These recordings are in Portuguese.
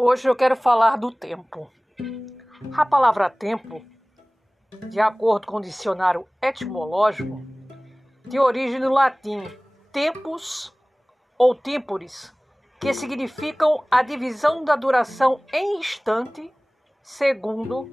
Hoje eu quero falar do tempo. A palavra tempo, de acordo com o dicionário etimológico, tem origem no latim tempus ou temporis, que significam a divisão da duração em instante, segundo,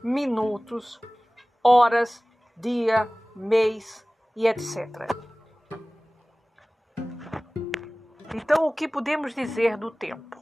minutos, horas, dia, mês e etc. Então, o que podemos dizer do tempo?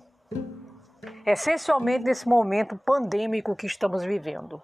Essencialmente nesse momento pandêmico que estamos vivendo.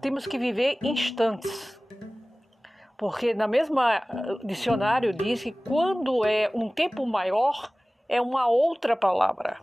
Temos que viver instantes, porque na mesma eh, dicionário diz que quando é um tempo maior é uma outra palavra.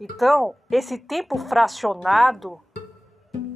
Então, esse tempo fracionado,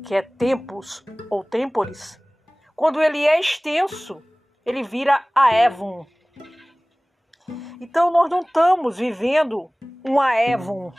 que é tempos ou tempores, quando ele é extenso, ele vira aevum, então nós não estamos vivendo um Aevon,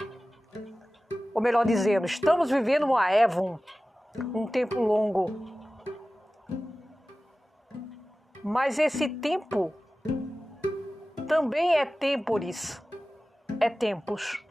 ou melhor dizendo, estamos vivendo um Aevon, um tempo longo. Mas esse tempo também é temporis, é tempos,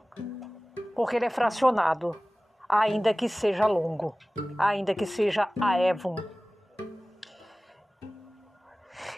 porque ele é fracionado, ainda que seja longo, ainda que seja Aevon.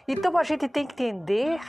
Então a gente tem que entender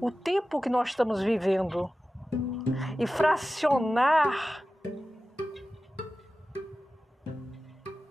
o tempo que nós estamos vivendo e fracionar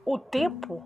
o tempo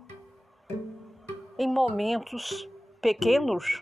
em momentos pequenos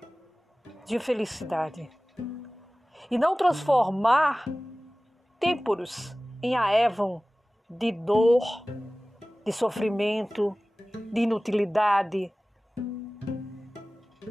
de felicidade e não transformar tempos em aevam de dor, de sofrimento, de inutilidade.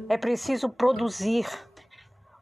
É preciso produzir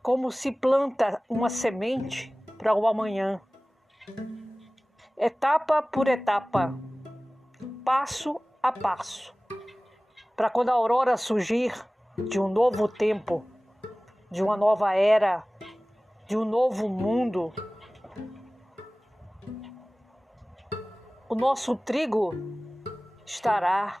como se planta uma semente para o amanhã. Etapa por etapa, passo a passo, para quando a aurora surgir de um novo tempo, de uma nova era, de um novo mundo, o nosso trigo estará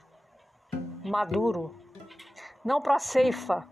maduro, não para ceifa,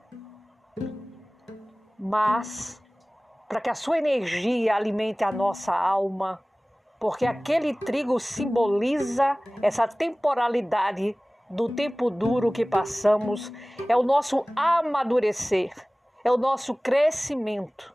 mas para que a sua energia alimente a nossa alma, porque aquele trigo simboliza essa temporalidade do tempo duro que passamos, é o nosso amadurecer, é o nosso crescimento.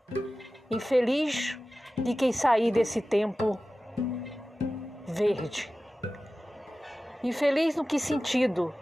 Infeliz de quem sair desse tempo verde. Infeliz no que sentido?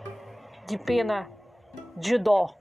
De pena, de dó,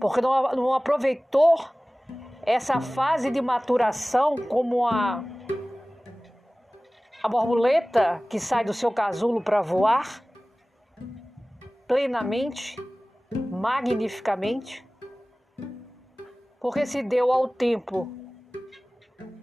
porque não, não aproveitou essa fase de maturação, como a, a borboleta que sai do seu casulo para voar, plenamente, magnificamente, porque se deu ao tempo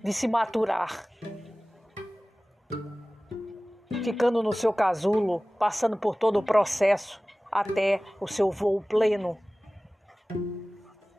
de se maturar, ficando no seu casulo, passando por todo o processo até o seu voo pleno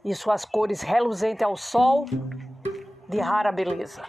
e suas cores reluzentes ao sol, de rara beleza.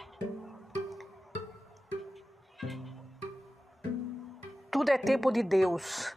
Tudo é tempo de Deus.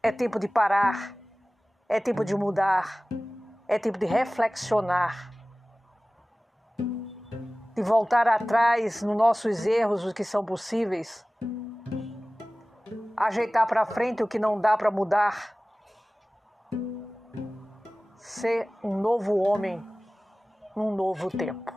É tempo de parar, é tempo de mudar, é tempo de reflexionar, de voltar atrás nos nossos erros, os que são possíveis, ajeitar para frente o que não dá para mudar ser um novo homem num novo tempo.